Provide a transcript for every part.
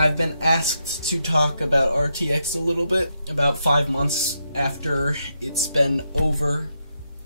I've been asked to talk about RTX a little bit about five months after it's been over.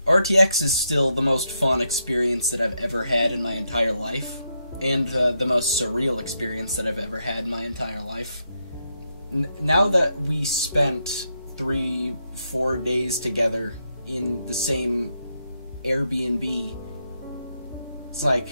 RTX is still the most fun experience that I've ever had in my entire life, and uh, the most surreal experience that I've ever had in my entire life. N- now that we spent three, four days together in the same Airbnb, it's like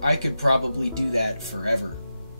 I could probably do that forever.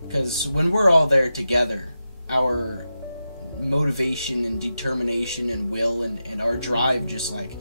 Because when we're all there together, our motivation and determination and will and, and our drive just like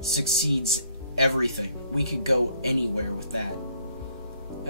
succeeds everything. We could go anywhere with that.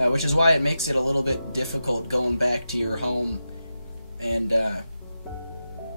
Uh, which is why it makes it a little bit difficult going back to your home and uh,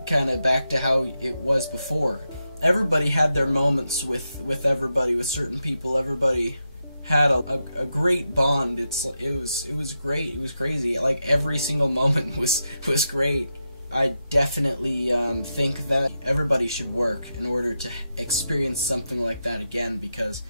kind of back to how it was before. Everybody had their moments with, with everybody, with certain people. Everybody had a, a, a, great bond. It's it was it was great. It was crazy. Like every single moment was was great. I definitely um, think that everybody should work in order to experience something like that again because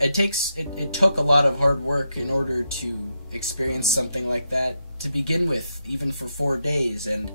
it takes it, it took a lot of hard work in order to experience something like that to begin with, even for four days. And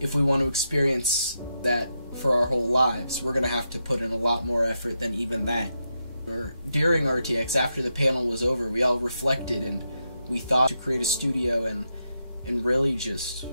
if we want to experience that for our whole lives, we're going to have to put in a lot more effort than even that during RTX, after the panel was over, we all reflected and we thought to create a studio and and really just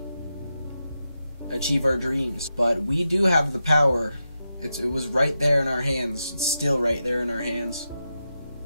achieve our dreams. But we do have the power. It's, it was right there in our hands. It's still right there in our hands.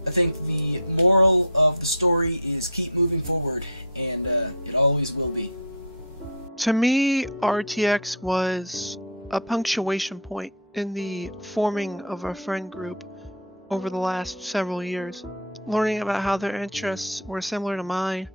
I think the moral of the story is keep moving forward, and uh, it always will be. To me, RTX was a punctuation point in the forming of our friend group over the last several years, learning about how their interests were similar to mine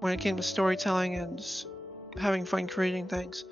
when it came to storytelling and having fun creating things.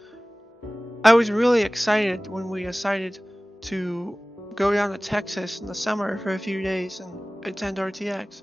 I was really excited when we decided to go down to Texas in the summer for a few days and attend RTX.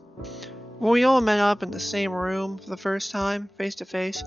When we all met up in the same room for the first time, face to face,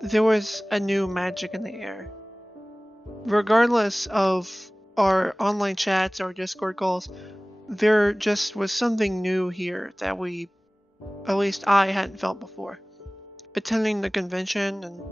there was a new magic in the air. Regardless of our online chats or Discord calls, there just was something new here that we, at least I, hadn't felt before. Attending the convention and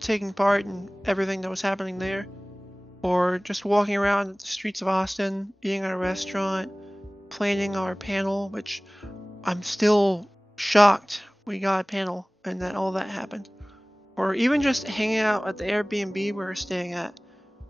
taking part in everything that was happening there, or just walking around the streets of Austin, eating at a restaurant, planning our panel, which I'm still shocked we got a panel and that all that happened. Or even just hanging out at the Airbnb we were staying at,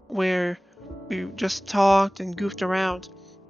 where we just talked and goofed around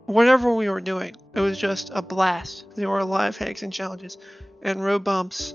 whatever we were doing, it was just a blast. There were life hacks and challenges and road bumps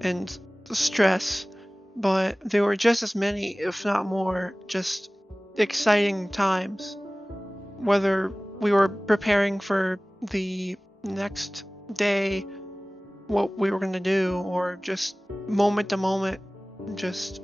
and stress, but there were just as many, if not more, just exciting times. Whether we were preparing for the next day, what we were going to do, or just moment to moment, just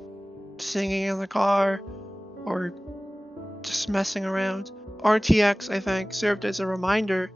singing in the car, or just messing around. RTX, I think, served as a reminder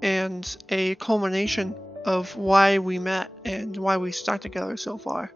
and a culmination of why we met and why we stuck together so far.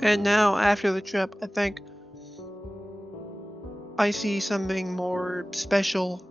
And now, after the trip, I think I see something more special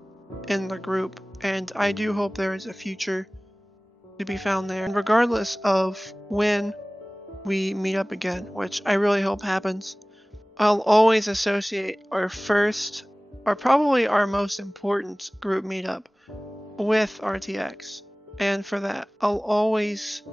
in the group, and I do hope there is a future to be found there. And regardless of when we meet up again, which I really hope happens, I'll always associate our first or probably our most important group meetup with RTX. And for that, I'll always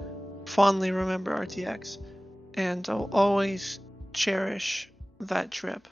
fondly remember RTX and I'll always cherish that trip.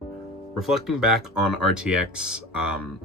Reflecting back on RTX, um,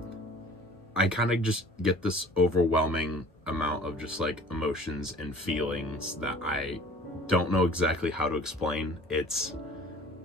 I kind of just get this overwhelming amount of just like emotions and feelings that I don't know exactly how to explain. It's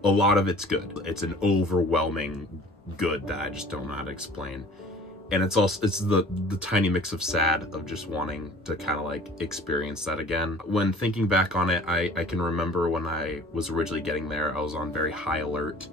a lot of it's good. It's an overwhelming good that I just don't know how to explain. And it's also it's the the tiny mix of sad of just wanting to kind of like experience that again. When thinking back on it, I I can remember when I was originally getting there, I was on very high alert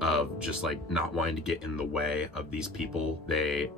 of just like not wanting to get in the way of these people. They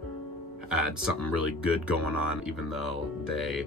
had something really good going on, even though they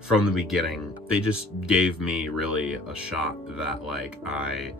from the beginning they just gave me really a shot that like I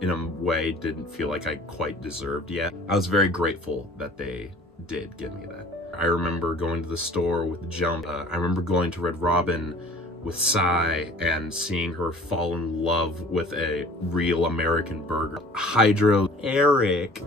in a way didn't feel like I quite deserved yet. I was very grateful that they did give me that. I remember going to the store with Jump. Uh, I remember going to Red Robin with Sy and seeing her fall in love with a real American burger. Hydro, Eric,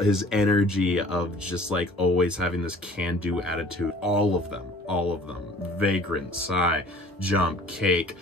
his energy of just like always having this can-do attitude. All of them, all of them. Vagrant, Sy, Jump, Cake,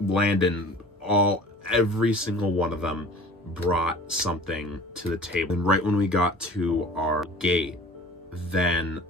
Landon, all, every single one of them brought something to the table. And right when we got to our gate, then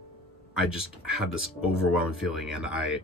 I just had this overwhelming feeling and I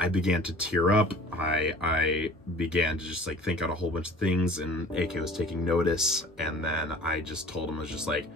I began to tear up. I I began to just like think out a whole bunch of things and AK was taking notice and then I just told him I was just like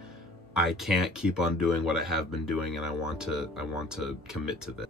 I can't keep on doing what I have been doing and I want to I want to commit to this.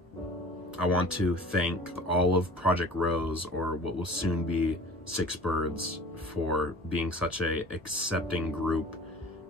I want to thank all of Project Rose or what will soon be Six Birds for being such a accepting group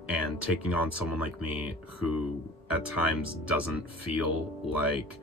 and taking on someone like me who at times doesn't feel like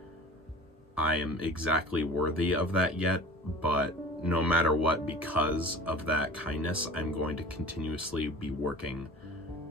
I am exactly worthy of that yet, but no matter what, because of that kindness, I'm going to continuously be working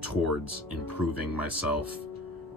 towards improving myself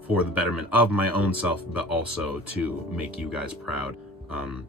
for the betterment of my own self, but also to make you guys proud. Um,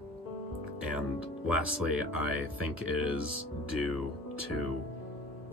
and lastly, I think it is due to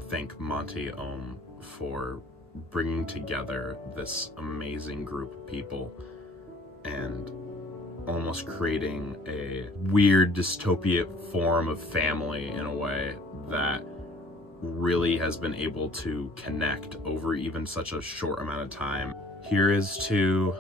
thank Monty Oum for bringing together this amazing group of people and almost creating a weird dystopia form of family in a way that really has been able to connect over even such a short amount of time. Here is to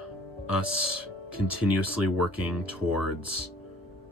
us continuously working towards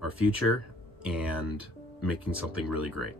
our future and making something really great.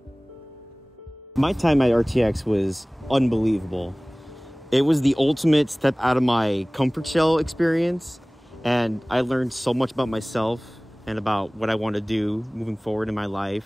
My time at RTX was unbelievable. It was the ultimate step out of my comfort shell experience, and I learned so much about myself and about what I want to do moving forward in my life.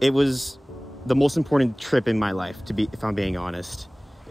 It was the most important trip in my life, to be, if I'm being honest.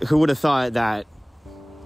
Who would have thought that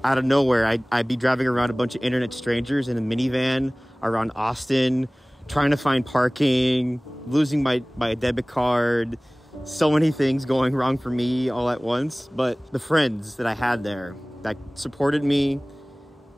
out of nowhere I'd, I'd be driving around a bunch of internet strangers in a minivan around Austin, trying to find parking, losing my, my debit card, so many things going wrong for me all at once. But the friends that I had there that supported me,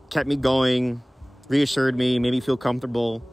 kept me going, reassured me, made me feel comfortable,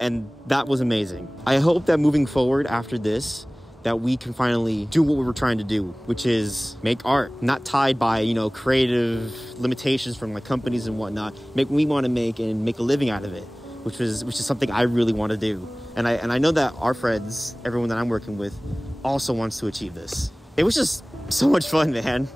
and that was amazing. I hope that moving forward after this, that we can finally do what we were trying to do, which is make art, not tied by, you know, creative limitations from like companies and whatnot. Make what we want to make and make a living out of it, which was which is something I really want to do. And I and I know that our friends, everyone that I'm working with, also wants to achieve this. It was just so much fun, man.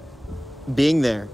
Being there.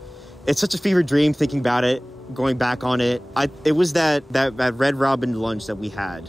It's such a fever dream thinking about it, going back on it. I it was that that, that Red Robin lunch that we had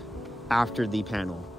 after the panel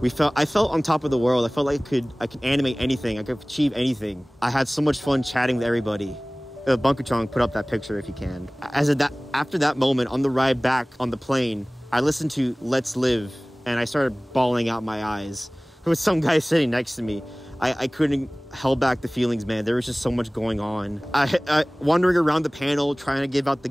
we felt I felt on top of the world. I felt like I could I could animate anything. I could achieve anything. I had so much fun chatting with everybody. Uh, Bunkatron, put up that picture if you can. As that after that moment on the ride back on the plane, I listened to Let's Live and I started bawling out my eyes. There was some guy sitting next to me. I, I couldn't held back the feelings, man. There was just so much going on. I, I wandering around the panel, trying to give out the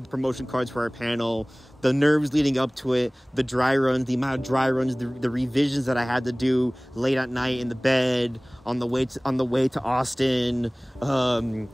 promotion cards for our panel, the nerves leading up to it, the dry runs, the amount of dry runs, the, the revisions that I had to do late at night in the bed on the way to, on the way to Austin, um,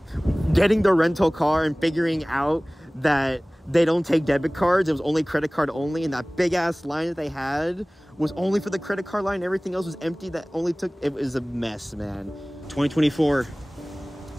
getting the rental car and figuring out that they don't take debit cards. It was only credit card only, and that big ass line that they had was only for the credit card line. Everything else was empty. That only took it was a mess, man. 2024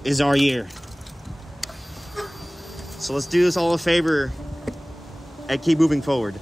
is our year. So let's do this all a favor and keep moving forward.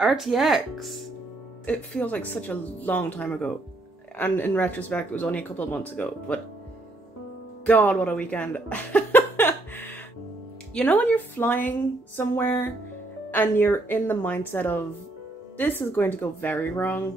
RTX. It feels like such a long time ago. And in retrospect, it was only a couple of months ago. But God, what a weekend. you know when you're flying somewhere and you're in the mindset of this is going to go very wrong?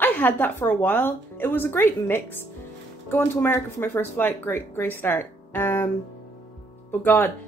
I had that for a while. It was a great mix going to America for my first flight, great, great start. Um, but God,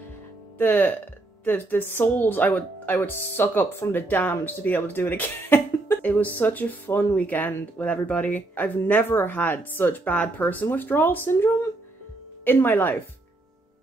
the the the souls I would I would suck up from the damned to be able to do it again. it was such a fun weekend with everybody. I've never had such bad person withdrawal syndrome in my life.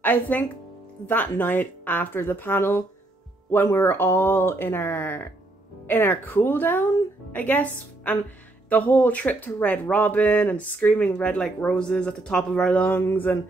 I think that night after the panel, when we were all in our in our cool down, I guess, and the whole trip to Red Robin and screaming red like roses at the top of our lungs and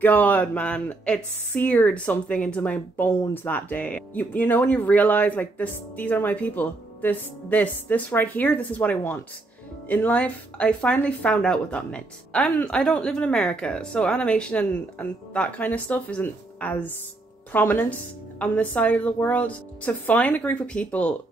god, man, it seared something into my bones that day. You you know when you realize like this these are my people. This this this right here, this is what I want. In life, I finally found out what that meant. I'm I don't live in America, so animation and, and that kind of stuff isn't as prominent on this side of the world. To find a group of people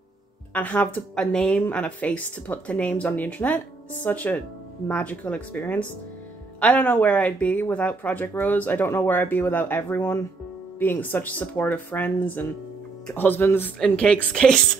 and have to, a name and a face to put to names on the internet, such a magical experience. I don't know where I'd be without Project Rose. I don't know where I'd be without everyone being such supportive friends and husbands in Cake's case.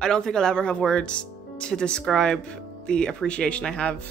I don't think I'll ever have words to describe the appreciation I have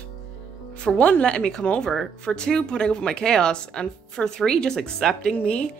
for one, letting me come over, for two, putting up with my chaos, and for three, just accepting me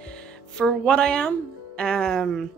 for what I am. Um,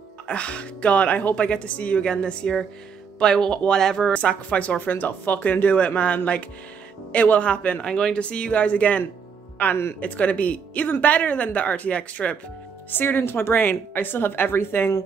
God, I hope I get to see you again this year. By whatever sacrifice orphans, I'll fucking do it, man. Like, it will happen. I'm going to see you guys again, and it's going to be even better than the RTX trip. Seared into my brain. I still have everything.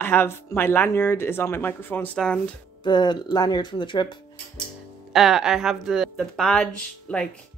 I have my lanyard is on my microphone stand. The lanyard from the trip. Uh, I have the the badge like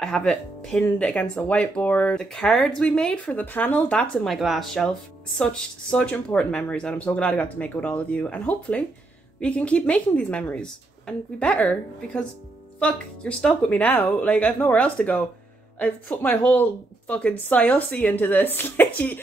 I have it pinned against the whiteboard. The cards we made for the panel, that's in my glass shelf. Such such important memories and I'm so glad I got to make it with all of you and hopefully we can keep making these memories. And we better because fuck, you're stuck with me now. Like I've nowhere else to go. I've put my whole fucking Sayusi into this.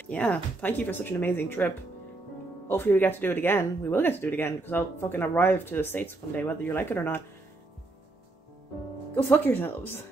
yeah, thank you for such an amazing trip. Hopefully we get to do it again. We will get to do it again because I'll fucking arrive to the States one day whether you like it or not. Go fuck yourselves.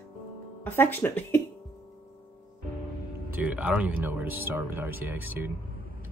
Affectionately. Dude, I don't even know where to start with RTX, dude.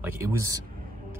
Like, it was,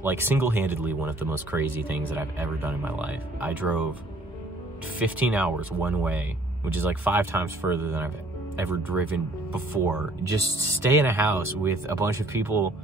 like, single-handedly one of the most crazy things that I've ever done in my life. I drove 15 hours one way, which is like five times further than I've ever driven before. Just stay in a house with a bunch of people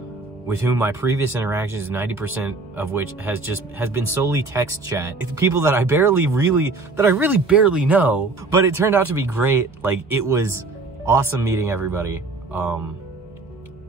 with whom my previous interactions, 90% of which has just, has been solely text chat. It's people that I barely really, that I really barely know, but it turned out to be great. Like, it was awesome meeting everybody. Um,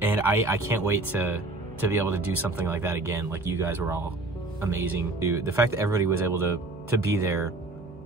and I, I can't wait to, to be able to do something like that again. Like, you guys were all amazing. Dude, the fact that everybody was able to, to be there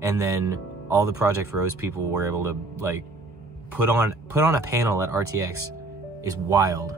and then all the Project Rose people were able to, like, put on, put on a panel at RTX is wild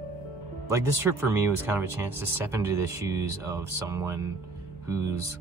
like this trip for me was kind of a chance to step into the shoes of someone whose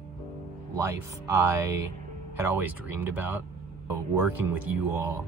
life I had always dreamed about. Working with you all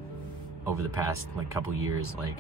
over the past like couple years, like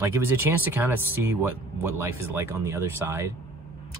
like it was a chance to kind of see what what life is like on the other side.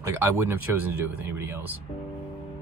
Like I wouldn't have chosen to do it with anybody else.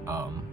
Um,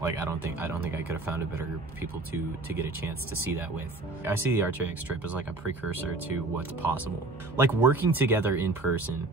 like I don't think I don't think I could have found a better group of people to to get a chance to see that with. I see the RTX trip as like a precursor to what's possible. Like working together in person,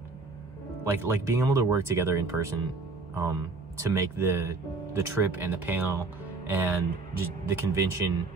like like being able to work together in person um, to make the the trip and the panel and just the convention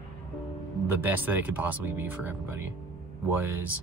the best that it could possibly be for everybody was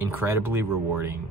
incredibly rewarding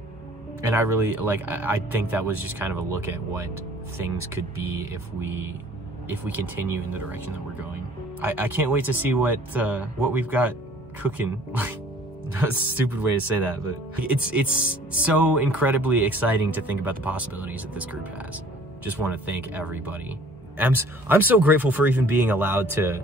and i really like I, I, think that was just kind of a look at what things could be if we if we continue in the direction that we're going. I, I can't wait to see what uh, what we've got cooking. That's a stupid way to say that, but it's it's so incredibly exciting to think about the possibilities that this group has. Just want to thank everybody. I'm I'm so grateful for even being allowed to,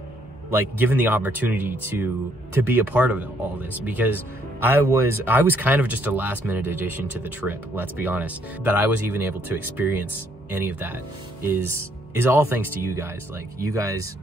like, given the opportunity to to be a part of all this because I was I was kind of just a last minute addition to the trip. Let's be honest. That I was even able to experience any of that is is all thanks to you guys. Like, you guys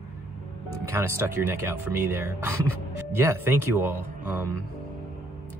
kind of stuck your neck out for me there. yeah, thank you all. Um,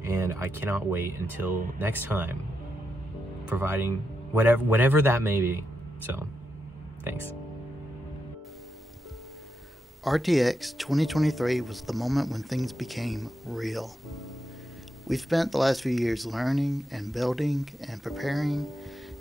and I cannot wait until next time, providing whatever whatever that may be. So, thanks. RTX 2023 was the moment when things became real. We've spent the last few years learning and building and preparing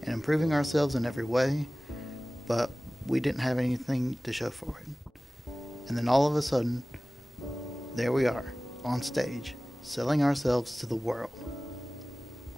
and improving ourselves in every way, but we didn't have anything to show for it. And then all of a sudden, there we are, on stage, selling ourselves to the world.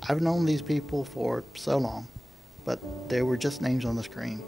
I've known these people for so long, but they were just names on the screen.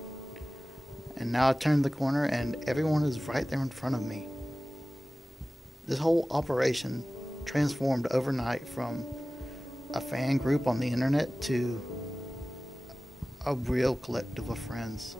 And now I turn the corner and everyone is right there in front of me. This whole operation transformed overnight from a fan group on the internet to a real collective of friends.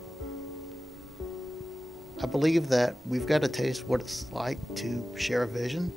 I believe that we've got to taste what it's like to share a vision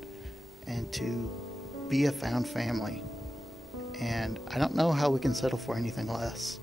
and to be a found family. And I don't know how we can settle for anything less.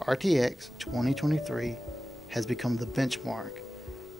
RTX 2023 has become the benchmark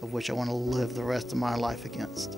of which I want to live the rest of my life against.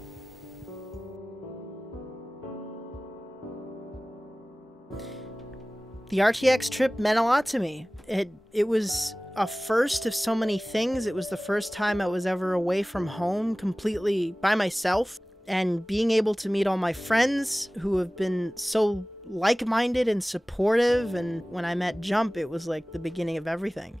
The RTX trip meant a lot to me. It it was a first of so many things. It was the first time I was ever away from home completely by myself and being able to meet all my friends who have been so like-minded and supportive and when I met Jump it was like the beginning of everything.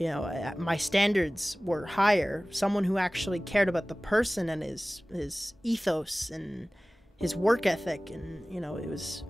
You know, my standards were higher. Someone who actually cared about the person and his his ethos and his work ethic and you know, it was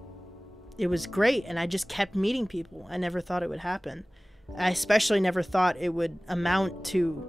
it was great and I just kept meeting people. I never thought it would happen. I especially never thought it would amount to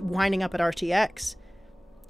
winding up at RTX.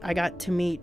I got to meet,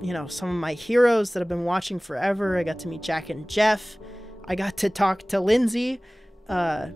you know, some of my heroes that I've been watching forever. I got to meet Jack and Geoff. I got to talk to Lindsay. Uh,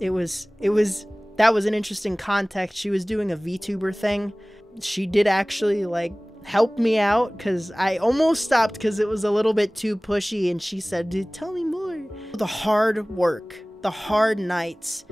it was, it was, that was an interesting context. She was doing a VTuber thing. She did actually like help me out because I almost stopped because it was a little bit too pushy. And she said, Dude, tell me more. The hard work, the hard nights,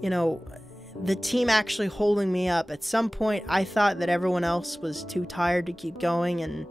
you know, the team actually holding me up. At some point, I thought that everyone else was too tired to keep going. And,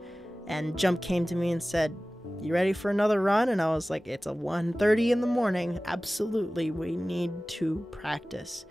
and Jump came to me and said, you ready for another run and i was like it's a 1.30 in the morning absolutely we need to practice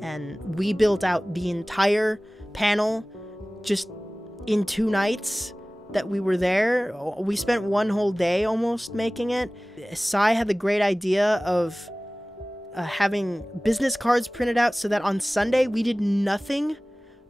and we built out the entire panel just in two nights that we were there. We spent one whole day almost making it. Sy had the great idea of uh, having business cards printed out so that on Sunday we did nothing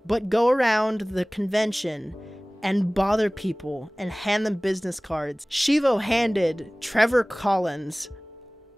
but go around the convention and bother people and hand them business cards. Sheevo handed Trevor Collins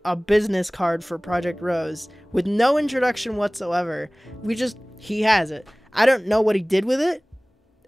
a business card for Project Rose with no introduction whatsoever. We just, he has it. I don't know what he did with it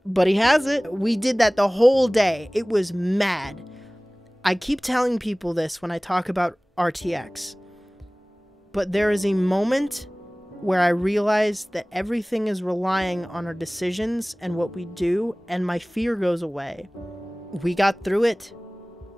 but he has it. We did that the whole day. It was mad. I keep telling people this when I talk about RTX. But there is a moment where I realize that everything is relying on our decisions and what we do, and my fear goes away. We got through it.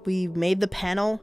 We made the panel.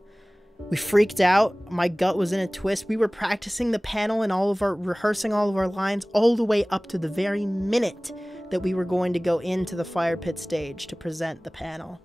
We freaked out. My gut was in a twist. We were practicing the panel and all of our rehearsing all of our lines all the way up to the very minute that we were going to go into the fire pit stage to present the panel.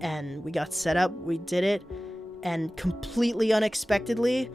And we got set up, we did it, and completely unexpectedly,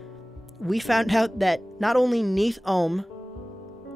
we found out that not only Neath Oum,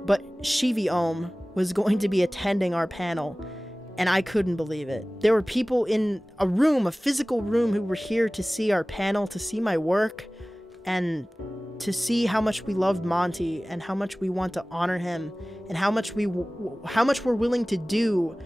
but Shivi Oum was going to be attending our panel. And I couldn't believe it. There were people in a room, a physical room, who were here to see our panel, to see my work, and to see how much we loved Monty and how much we want to honor him and how much we how much we're willing to do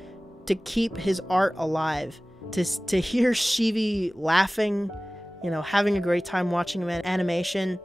to keep his art alive to to hear Shivi laughing you know having a great time watching him animation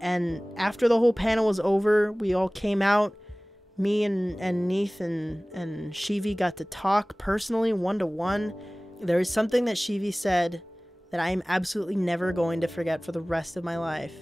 and after the whole panel was over we all came out me and and Neath and and Shivi got to talk personally one to one there is something that Shivi said that I am absolutely never going to forget for the rest of my life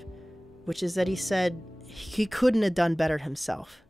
which is that he said he couldn't have done better himself.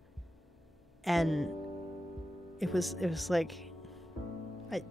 And it was it was like I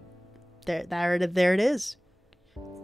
there there there it is.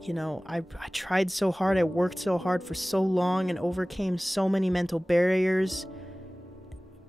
You know, I I tried so hard, I worked so hard for so long and overcame so many mental barriers.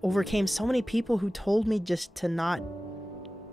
Overcame so many people who told me just to not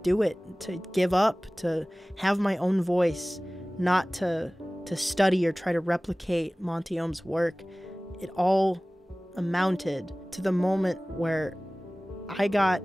do it, to give up, to have my own voice, not to to study or try to replicate Monty Oum's work it all amounted to the moment where I got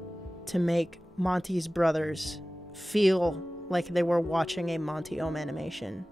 to make Monty's brothers feel like they were watching a Monty Oum animation.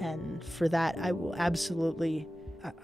And for that, I will absolutely,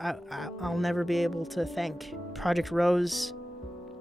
I, I, I'll never be able to thank Project Rose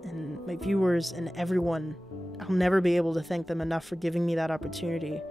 and my viewers and everyone. I'll never be able to thank them enough for giving me that opportunity,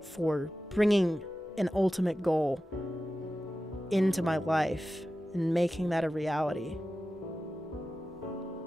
for bringing an ultimate goal into my life and making that a reality.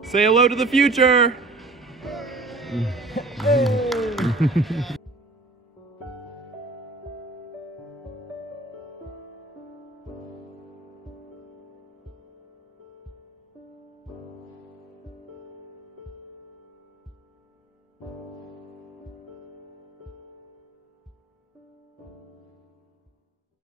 Say hello to the future!